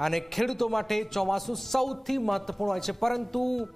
અને ખેડૂતો માટે ચોમાસું સૌથી મહત્વપૂર્ણ હોય છે. પરંતુ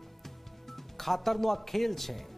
ખાતરનો આ ખેલ છે.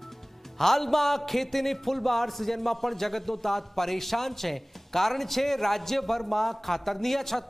હાલમાં ખેતીની ફૂલબહાર સિઝનમાં પણ જગતનો તાત પરેશાન છે. કારણ છે, રાજ્યભરમાં ખાતરની અછત.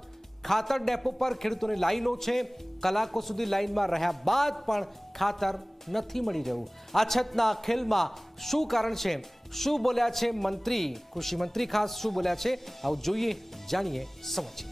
ખાતર ડેપો પર ખેડૂતોની લાઈનો છે. કલાકો સુધી લાઈનમાં રહ્યા બાદ પણ ખાતર નથી મળી રહ્યું. અછતના ખેલમાં શું કારણ છે? શું બોલ્યા છે મંત્રી? કૃષિ મંત્રી ખાસ શું બોલ્યા છે? આવું જોઈએ, જાણીએ સમજીએ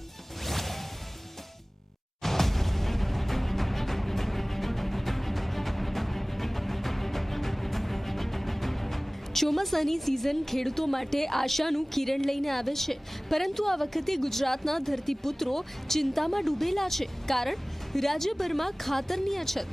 ચોમાસાની સિઝન ખેડૂતો માટે આશાનું કિરણ લઈને આવે છે. પરંતુ આ વખતે ગુજરાતના ધરતીપુત્રો ચિંતામાં ડૂબેલા છે કારણ રાજ્યભરમાં ખાતરની અછત.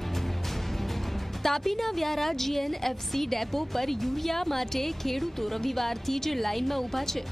તાપીના વ્યારા જીએનએફસી ડેપો પર યુરિયા માટે ખેડૂતો રવિવારથી જ લાઇનમાં ઊભા છે.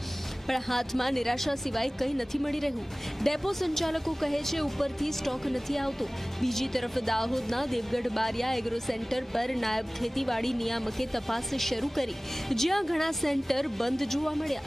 પણ હાથમાં નિરાશા સિવાય કંઈ નથી મળી રહ્યું. ડેપો સંચાલકો કહે છે, ઉપરથી સ્ટોક નથી આવતો. બીજી તરફ દાહોદના દેવગઢ બારિયા એગ્રો સેન્ટર પર નાયબ ખેતીવાડી નિયામકે તપાસ શરૂ કરી. જ્યાં ઘણા સેન્ટર બંધ જોવા મળ્યા.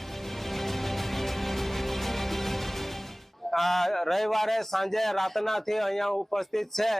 રવિવારે સાંજે રાતનાથી અહીંયા ઉપસ્થિત છે.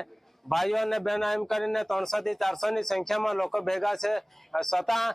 ભાઈઓ અને બહેનો એમ કરીને ત્રણસો થી ચારસો ની સંખ્યામાં લોકો ભેગા છે. છતાં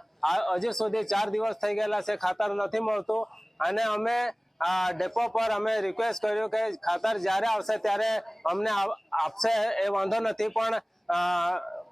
હજી સુધી ચાર દિવસ થઈ ગયેલા છે, ખાતર નથી મળતું. અને અમે, આ, ડેપો પર અમે રિક્વેસ્ટ કર્યું કે ખાતર જ્યારે આવશે ત્યારે અમને આપશે એ વાંધો નથી, પણ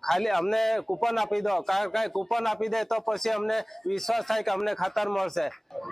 ખાલી અમને કૂપન આપી દો. કારણ કે કૂપન આપી દે તો પછી અમને વિશ્વાસ થાય કે અમને ખાતર મળશે.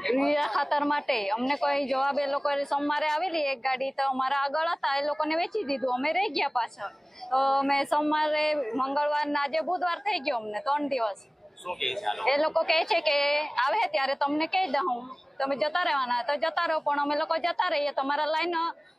યુરિયા ખાતર માટે. અમને કોઈ જવાબ એ લોકો સોમવારે આવેલી એક ગાડી તો અમારા આગળ હતા. એ લોકોને વેચી દીધું. અમે રહી ગયા પાછળ. તો અમે સોમવારે મંગળવાર આજે બુધવાર થઈ ગયો અમને, ત્રણ દિવસ. એ લોકો કહે છે કે આવે ત્યારે તમને કહી દઉં તમે જતા રહેવાના તો જતા રહો પણ અમે લોકો જતા રહીએ. તમારા લાઈન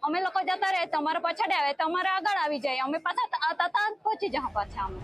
અમે લોકો જતા રહીએ તમારા પછાડે આવે તમારે આગળ આવી જાય. અમે પાછા તતા પહોંચી જાઉં પાછા અમે.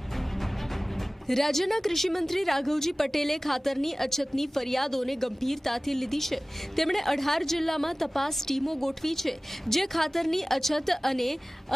રાજ્યના કૃષિમંત્રી રાઘવજી પટેલે ખાતરની અછતની ફરિયાદોને ગંભીરતાથી લીધી છે. તેમણે અઢાર જિલ્લામાં તપાસ ટીમો ગોઠવી છે જે ખાતરની અછત અને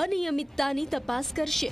અનિયમિતતાની તપાસ કરશે.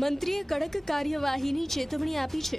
મંત્રીએ કડક કાર્યવાહીની ચેતવણી આપી છે.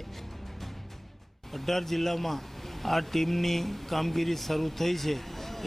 અઢાર જિલ્લામાં આ ટીમની કામગીરી શરૂ થઈ છે.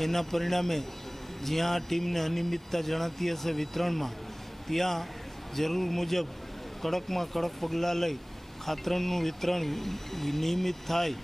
એના પરિણામે જ્યાં આ ટીમને અનિયમિતતા જણાતી હશે વિતરણમાં, ત્યાં જરૂર મુજબ કડકમાં કડક પગલાં લઈ ખાતરનું વિતરણ નિયમિત થાય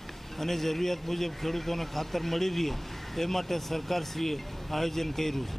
અને જરૂરિયાત મુજબ ખેડૂતોને ખાતર મળી રહે, એ માટે સરકારશ્રીએ આયોજન કર્યું છે.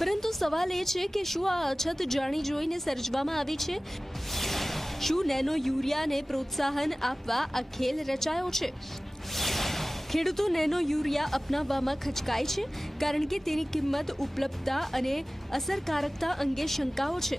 પરંતુ સવાલ એ છે કે શું આ અછત જાણી જોઈને સર્જવામાં આવી છે? શું નેનો યુરિયાને પ્રોત્સાહન આપવા આ ખેલ રચાયો છે? ખેડૂતો નેનો યુરિયા અપનાવવામાં ખચકાય છે, કારણ કે તેની કિંમત, ઉપલબ્ધતા અને અસરકારકતા અંગે શંકાઓ છે.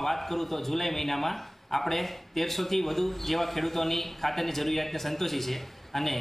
વાત કરું તો જુલાઈ મહિનામાં આપણે તેરસોથી વધુ જેવા ખેડૂતોની ખાતરની જરૂરિયાતને સંતોષી છે અને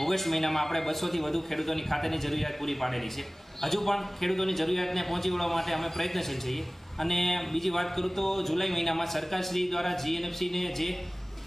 ઓગસ્ટ મહિનામાં આપણે બસોથી વધુ ખેડૂતોની ખાતરની જરૂરિયાત પૂરી પાડેલી છે. હજુ પણ ખેડૂતોની જરૂરિયાતને પહોંચી વળવા માટે અમે પ્રયત્નશીલ છીએ. અને બીજી વાત કરું તો જુલાઈ મહિનામાં સરકારશ્રી દ્વારા જીએનએફસીને જે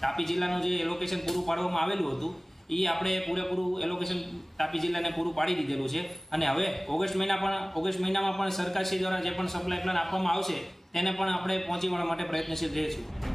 તાપી જિલ્લાનું જે એલોકેશન પૂરું પાડવામાં આવેલું હતું એ આપણે પૂરેપૂરું એલોકેશન તાપી જિલ્લાને પૂરું પાડી દીધેલું છે. અને હવે ઓગસ્ટ મહિના પણ, ઓગસ્ટ મહિનામાં પણ સરકારશ્રી દ્વારા જે પણ સપ્લાય પ્લાન આપવામાં આવશે, તેને પણ આપણે પહોંચી વળવા માટે પ્રયત્નશીલ રહીશું.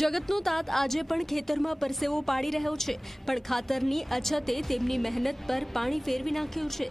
જગતનો તાત આજે પણ ખેતરમાં પરસેવો પાડી રહ્યો છે, પણ ખાતરની અછતે તેમની મહેનત પર પાણી ફેરવી નાખ્યું છે.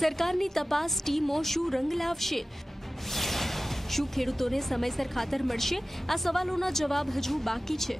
સરકારની તપાસ ટીમો શું રંગ લાવશે? શું ખેડૂતોને સમયસર ખાતર મળશે? આ સવાલોના જવાબ હજુ બાકી છે.